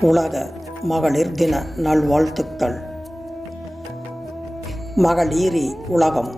உலக மகளிர் தின நல்வாழ்த்துக்கள். மகளீரே உலகம்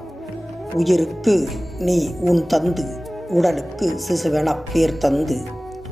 உயிருக்கு நீ உன் தந்து உடலுக்கு சிசுவெனப் பேர் தந்து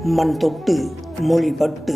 மண் தொட்டு மொழிபட்டு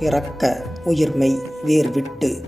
இறக்க உயிர்மை வேர்விட்டு.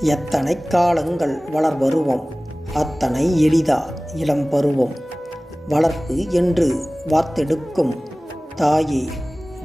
எத்தனை காலங்கள் வளர் வருவோம் அத்தனை எளிதா இளம் பருவம். வளர்ப்பு என்று வாத்தெடுக்கும் தாயே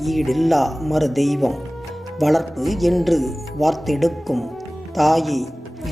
ஈடில்லா மறு தெய்வம் வளர்ப்பு என்று வார்த்தெடுக்கும் தாயே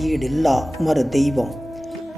ஈடில்லா மறு தெய்வம்.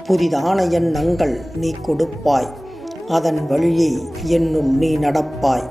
புதிதான எண்ணங்கள் நீ கொடுப்பாய். அதன் வழியே என்னுள் நீ நடப்பாய்.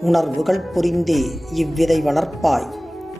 உணர்வுகள் புரிந்தே இவ்விதை வளர்ப்பாய்.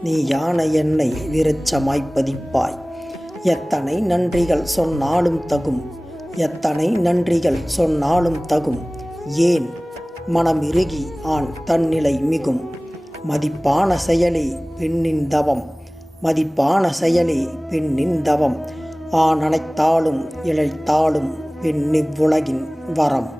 நீ யானை என்னை விருச்சமாய் பதிப்பாய். எத்தனை நன்றிகள் சொன்னாலும் தகும். எத்தனை நன்றிகள் சொன்னாலும் தகும். ஏன் மனமிருகி ஆண் தன்னிலை மிகும். மதிப்பான செயலே பெண்ணின் தவம் மதிப்பான செயலே பெண்ணின் தவம். ஆண் அனைத்தாலும் இழைத்தாலும் பெண்ணிவ்வுலகின் வரம்.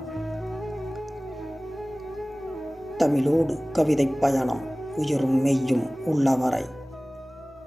தமிழோடு கவிதை பயணம் உயிரும் மெய்யும் உள்ளவரை.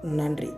நன்றி.